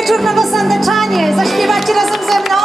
Wieczór Nowosandeczanie, zaśpiewacie razem ze mną?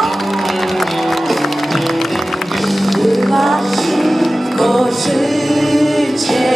Pływa szybko życie,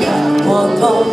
jak potok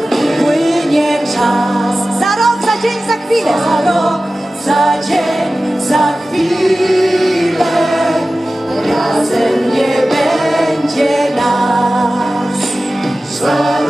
płynie czas. Za rok, za dzień, za chwilę. Za rok, za dzień, za chwilę, razem nie będzie nas. Za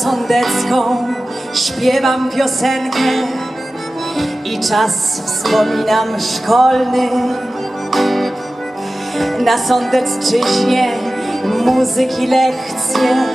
starosądecką śpiewam piosenkę i czas wspominam szkolny. Na sądecczyźnie muzyki lekcje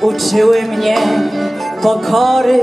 uczyły mnie pokory.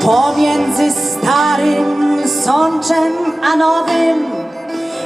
Pomiędzy starym sączem a nowym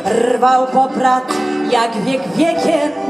rwał poprat jak wiek wiekiem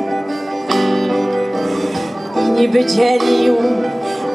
niby dzielił,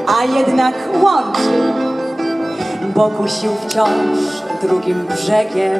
a jednak łączył, bo kusił wciąż drugim brzegiem.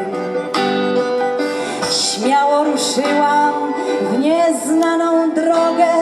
Śmiało ruszyłam w nieznaną drogę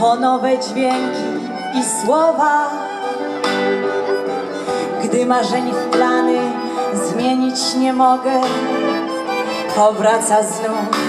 po nowe dźwięki i słowa. Gdy marzeń w plany zmienić nie mogę, powraca znów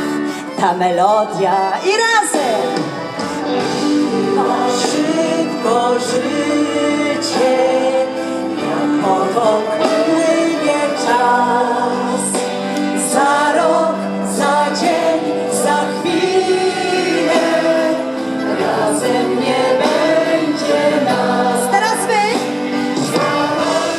ta melodia i razem szybko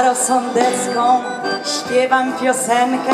starosądecką śpiewam piosenkę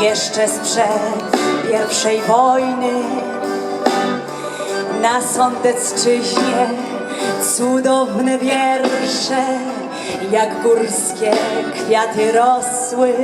jeszcze sprzed pierwszej wojny. Na sądecczyźnie cudowne wiersze, jak górskie kwiaty rosły,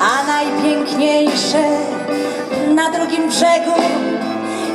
a najpiękniejsze na drugim brzegu,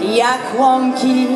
jak łąki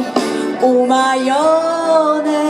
umajone.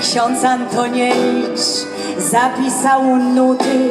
Ksiądz Antoniewicz zapisał nuty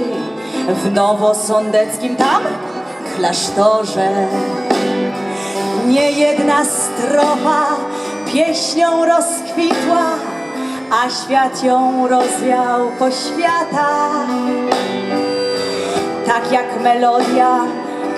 w nowosądeckim tam klasztorze. Nie jedna strofa pieśnią rozkwitła, a świat ją rozwiał po światach. Tak jak melodia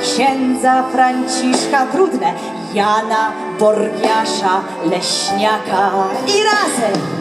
księdza Franciszka trudne, Jana Borgiasza Leśniaka i razem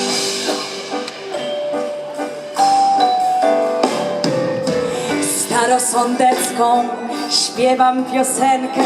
starosądecką śpiewam piosenkę,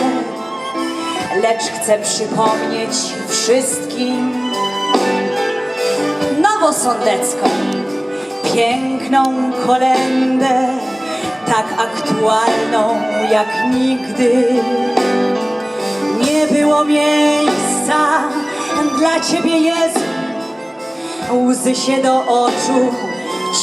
lecz chcę przypomnieć wszystkim. Nowosądecką, piękną kolendę, tak aktualną jak nigdy. Nie było miejsca dla Ciebie, Jezu, łzy się do oczu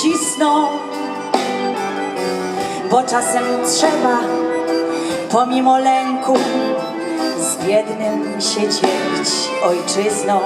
cisną bo czasem trzeba, pomimo lęku, z biednym się dzielić ojczyzną.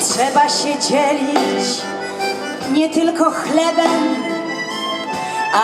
Trzeba się dzielić nie tylko chlebem,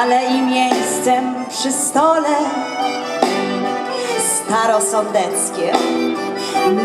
ale i miejscem przy stole. Starosądeckie,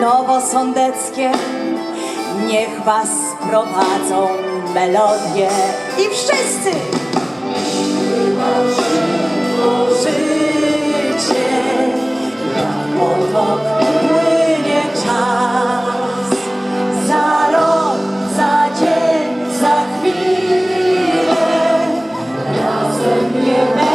nowosądeckie, niech was prowadzą melodie i wszyscy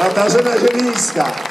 Katarzyna Zielińska.